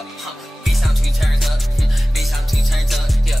up. Huh. Beats on two turns up. Hmm. Beats on two turns up. Yeah.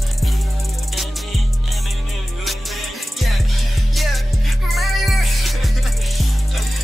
Yeah, yeah.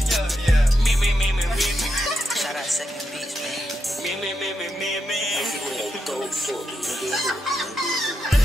Yeah, yeah. Me, me, me, me, me, me. Shout out second beats, man. Me, me, me, me, me, me.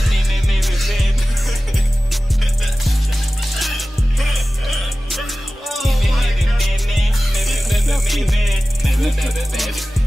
Me, me, me, me, me. Hunters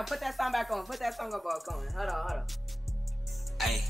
Hold on. Put that song back on. Put that song up back on. Hold on, hold on. Hey,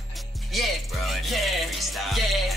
Yeah, Bro, yeah, freestyle. yeah.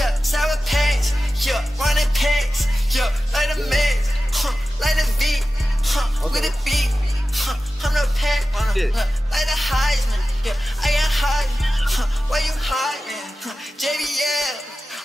Yeah, sour pants. Yeah, running pants. Yeah, like the mix. Huh, like the beat. Huh, with the beat. Huh, I'm no pack runner. Shit. Huh, like the Heisman. Yeah, I am hiding. Huh, where you hiding? Huh, JBL.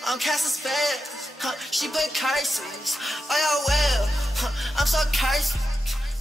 I'm casting spells. Huh, she put curses. Oh, yeah, well. Huh, I'm so cursed.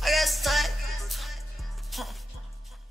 I got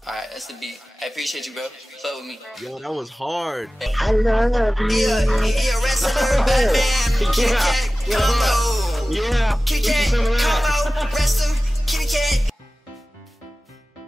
stuck. Alright, that's the beat. I appreciate you, bro. Play with me. Yo, that was hard. I love you. Yeah, yeah, wrestler, Batman, Kitty Cat, combo. Yeah. Kitty Cat, combo, wrestler, Kitty Cat.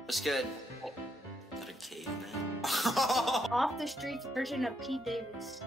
What's good? Not a caveman. Off the streets version of Pete Davis.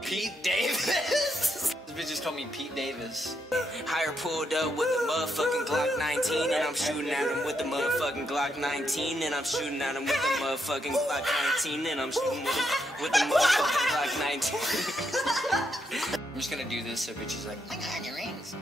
Pete Davis? this bitch just called me Pete Davis. Hire pulled up with the motherfucking Glock 19, and I'm shooting at him with the motherfucking Glock 19, and I'm shooting at him with the motherfucking Glock 19, and I'm shooting with, him with the motherfucking Glock 19. I'm just gonna do this so bitches like, oh my god, your rings.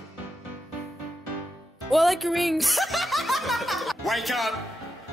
Well, I like your rings. Wake up!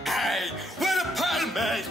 Hey, where the pen, mate?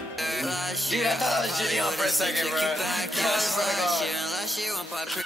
Dude, I thought I was Jimmy on for a second, bro. Yeah, I swear to God.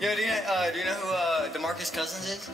Yo, do you, know, uh, do you know who uh, DeMarcus Cousins is?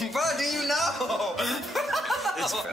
bro, do you know?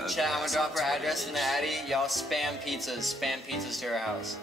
Chat, I'm gonna drop her address in the Addy. Y'all spam pizzas, spam pizzas to her house.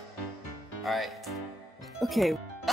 Alright. Okay.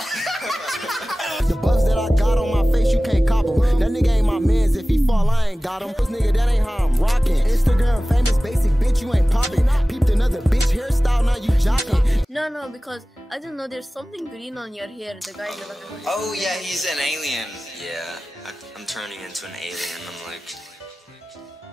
The buffs that I got on my face, you can't cop 'em. That nigga ain't my mans. If he fall, I ain't got him. This nigga, that ain't how I'm rocking. Instagram famous, basic bitch, you ain't popping. Peeped another bitch hairstyle, now you jocking. no, no, because I don't know. There's something green on your hair. The guy that Oh, yeah, he's an alien. Yeah, I, I'm turning into an alien. I'm like,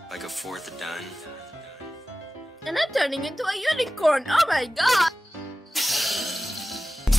like a fourth done. And I'm turning into a unicorn. Oh my god.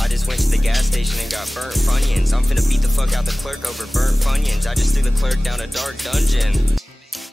I just went to the gas station and got burnt funyuns. I'm finna beat the fuck out the clerk over burnt funyuns. I just threw the clerk down a dark dungeon.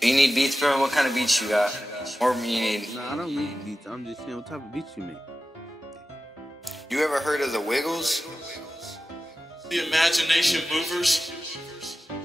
You need beats, bro? What kind of beats you got? Or you need. Nah, I don't need beats. I'm just saying what type of beats you make. You ever heard of the Wiggles? The Imagination Movers.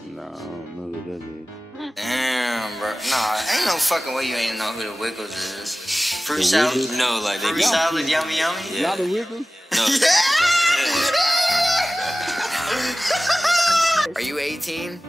Nah, I don't know who that is. Damn, bro. Nah, ain't no fucking way you ain't know who the Wiggles is. Fruit The salad? Wiggles? No, like they Fruit be salad, yummy, yummy? Yeah. Y'all the Wiggles? No. Are you 18?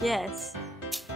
Yes.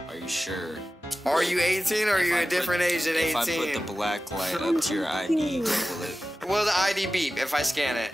Are you sure? Are you 18 or are you If I a different put- age than 18? If I 18? put the black light up to your ID, will it? Will the ID beep if I scan it?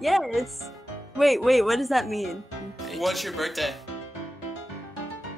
Yes. Wait, wait, what does that mean? What's your birthday?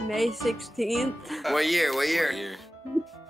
May 16th? What year? What year? Here.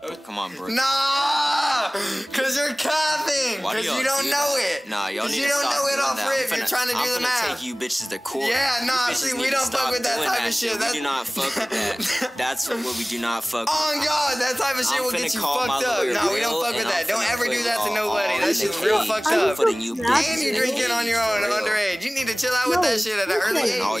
Oh, come on, bro. Nah, cause you're capping. Why Cause y'all you don't do know that? it. Nah, y'all 'Cause need you to don't stop know it doing off that. rip. I'm you're trying to do I'm the finna math. take you bitches to court. Yeah, You nah, bitches see, we don't fuck with that doing type of shit. We That's- do not fuck with that. That's what we do not fuck oh, with. Oh God, that type of shit I'm will get you fucked up. lawyer, No, we don't fuck with that. Don't ever do that to nobody. all That shit's real cage. fucked I'm up. putting you That's And bitches you in the drinking on cage, your own underage. You need to chill out with that shit at an early Putting all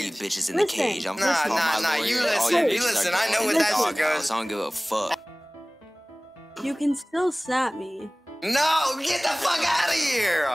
you bitches in the cage. I'm Nah, nah, nah, you listen, you listen, I know what the that shit doghouse. goes. I don't give a fuck. You can still slap me. No, get the fuck out of here.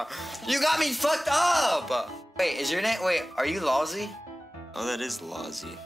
You got me fucked up. Wait, is your name? Wait, are you Lawsy? Oh, that is Lozzie.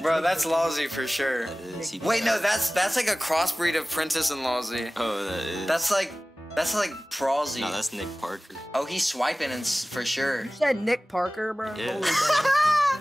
Bro, that's Lawsy for sure. That is. Wait, no, that's that's like a crossbreed of Princess and Lawsy. Oh, that is. That's like that's like Prawsy. No, that's Nick Parker. Oh, he's swiping and s- for sure. You said Nick Parker, bro. Yeah.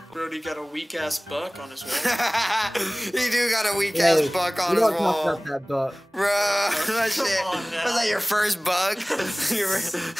Holy bro. Brody got a weak ass buck on his wall. he do got a weak ass buck on we his don't talk wall. about that buck. Bro, that shit. Was now. that your first bug? you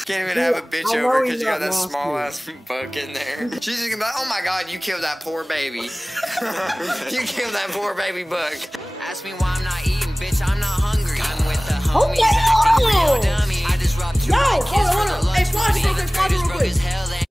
can't even have a bitch I over because you got that nasty. small ass bug in there. She's just gonna be like, oh my god, you killed that poor baby. you killed that poor baby bug. Ask me why I'm not eating, bitch, I'm not hungry. I'm with the homies Okay. acting real dummy. I just robbed two Yo, hold on, hold on. Hey, lunch pause money. real quick, pause traders real broke quick. as hell. They-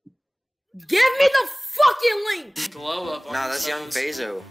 Give me the fucking link. Glow up on Nah, that's Young phones. Fazo.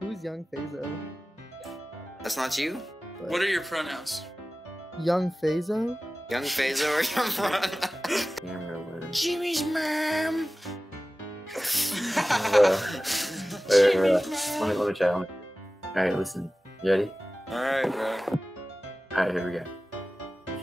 Who's Young Fazo? That's not you? What are your pronouns? Young Fazo? Young Fazo or Young Jimmy's mom. Wait, wait, wait. Let me let me try. All right, listen. You ready? Alright, bro. All right, here we go.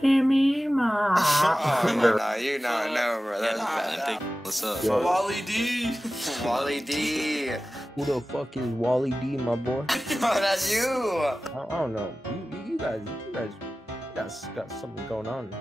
Oh, no, no, you know, no, bro. That was bad. Olympic. What's up? Yo, Wally D. Wally D. Who the fuck is Wally D, my boy? Oh, that's you. I, I don't know. You, you, you guys, you guys, you guys got something going on.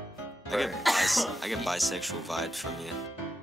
I get, bis- I get bisexual vibes from you.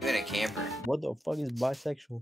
You're in a camper. What the fuck is bisexual?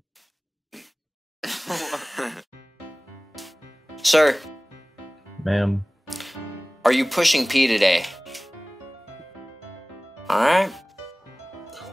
Sir, ma'am. are you pushing P today? Alright.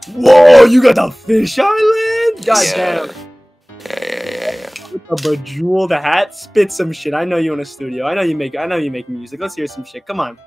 Whoa, you got the fish island? God yeah. damn. Yeah, yeah, yeah, yeah. A bejeweled hat. Spit some shit. I know you in a studio. I know you make. I know you make music. Let's hear some shit. Come on.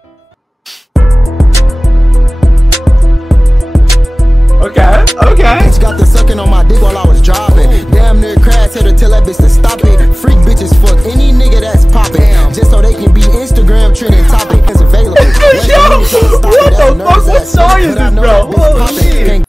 Okay. Okay. Bitch got the sucking on my dick while I was driving. Damn near crash, had to tell that bitch to stop it. Freak bitches fuck any nigga that's popping. Just so they can be Instagram trending topic. It's available. Yo, what the fuck? What song is this, bro? Holy shit.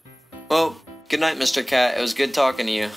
Well, good night, Mr. Cat. It was good talking to you.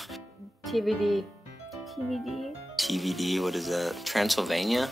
TVD. TVD? TVD, what is that? Transylvania?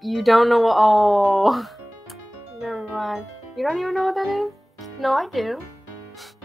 You don't know what. Oh. Never mind. You don't even know what that is? No, I do.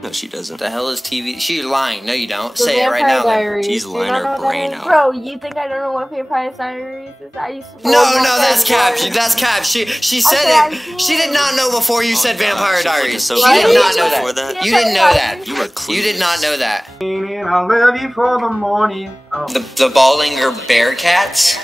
No, she doesn't. What the hell is TV? She's lying. No, you don't. The Say it right now. Diaries. She's lying her know what that brain out. Bro, you think I don't know what Vampire Diaries is? I used to. No, no, that's cap. She, that's cap. She she said Okay, it. She did not know before you oh said God, Vampire she Diaries. so She did not know that. that. You didn't know that. You were clueless. You did not know that. I'm ready for the morning. Oh. The the Ballinger Bearcats.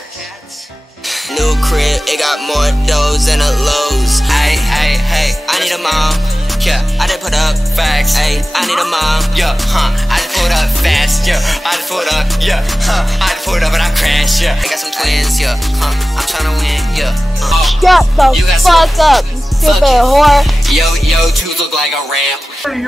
New crib, it got more doors than a Lowe's. Hey, hey, hey. I need a mom. Yeah, I did put up facts. Hey, I need a mom. Yeah, huh. I just pulled up fast. Yeah, I just pulled up. Yeah, huh. I just pulled up and I crashed. Yeah, I got some twins. Yeah, huh. I'm trying to win. Yeah. Uh. Shut the You got fuck up, stupid whore. Yo, yo, two look like a ramp.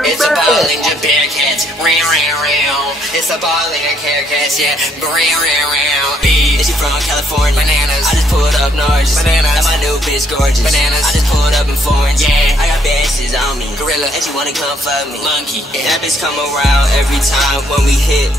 It's a Bollinger Bearcats. Ram, ram, ram. It's a Bollinger Bearcats. Yeah, ram, ram, ram. Is Bees. she from California? Bananas. I just pulled up north. Bananas. And my new bitch gorgeous. Bananas. I just pulled up in foreign. Yeah. I got bashes on me. Gorilla. And she wanna come fuck me. Monkey. And that bitch come around every time when we hit.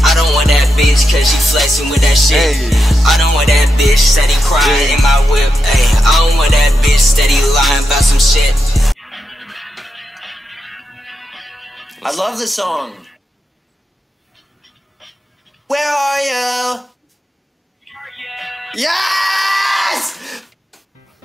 I don't want that bitch cause she flexing with that shit. I don't want that bitch steady crying in my whip. Ay, about some shit. I love the song. Where are you? Yes!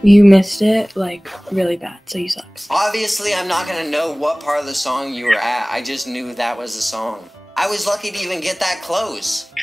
You missed it like really bad, so you suck. Obviously, I'm not gonna know what part of the song you were at. I just knew that was the song. I was lucky to even get that close.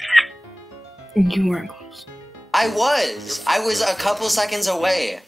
You weren't close. I was. I was a couple seconds away.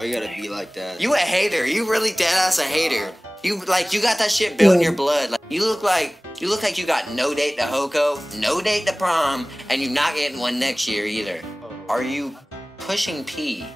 Why you gotta be like that? You a hater. You really dead ass a hater. You like you got that shit built in your mm. blood. Like you look like you look like you got no date to HoCo, no date to prom, and you're not getting one next year either. Oh. Are you pushing P?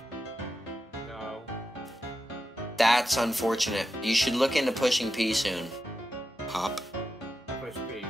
No. That's unfortunate. You should look into pushing P soon. Pop. Push P.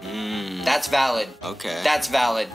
Mmm. That's valid. Okay. That's valid.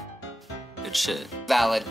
good shit. Valid.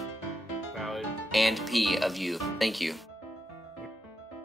Valid. And P of you. Thank you.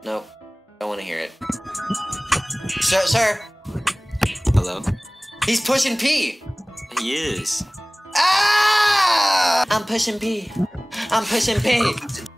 Nope. Don't want to hear it. Sir, sir. Hello? He's pushing P. He is. Ah! I'm pushing P. I'm pushing P.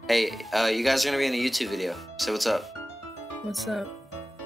Hey, uh, you guys are gonna be in a YouTube video. So what's up? What's up?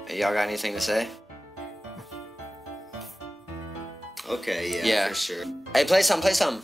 Hey, Y'all got anything to say? Okay, yeah, Yeah. for sure. Hey, play some, play some.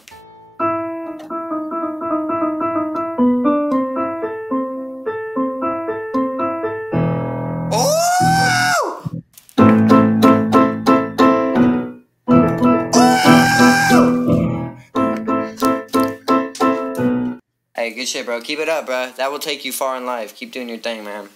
Good shit, bro. Keep it up, bro. That will take you far in life. Keep doing your thing, man.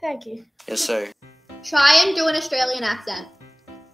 Thank you. Yes, sir. Try and do an Australian accent.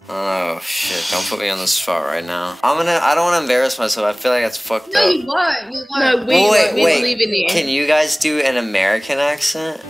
Oh shit! Don't put me on the spot right now. I'm gonna. I don't want to embarrass myself. I feel like that's fucked No, up. you won't. You won't. No, we, Well, wait, we wait. believe in you. Can you guys do an American accent?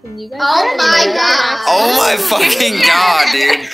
Can you guys Oh my god. Oh my fucking god, dude!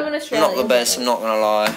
I'm I'm not the best. I'm not gonna lie.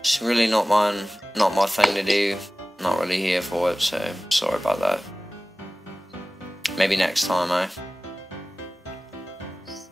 It's really not mine. Not my thing to do. Not really here for it. So sorry about that. Maybe next time, eh?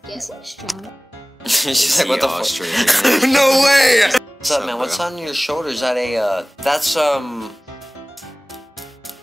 Get strong. She's like, what the fuck? Australian? no way! What's up, up, man? What's on your shoulder? Is that a, uh, that's, um...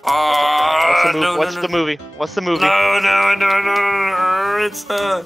Ah, What's the, mov- no, no, what's no. the movie? What's the movie? No, no, no, no, no, no, it's, uh...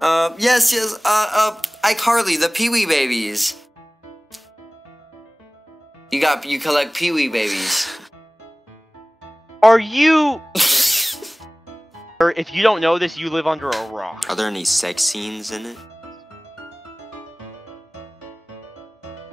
Uh, yes, yes, uh, uh, iCarly, the Pee-wee babies. You got, you collect Pee-wee babies. Are you? or if you don't know this, you live under a rock. Are there any sex scenes in it?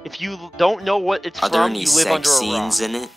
If you don't know what it's Are there from, any you live under sex a rock. scenes in it?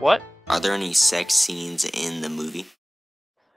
What? Are there any sex scenes in the movie?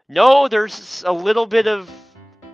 No, there's a little bit of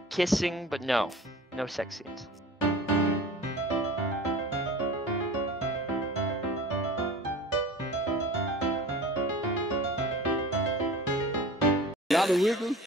kissing, but no, no sex scenes.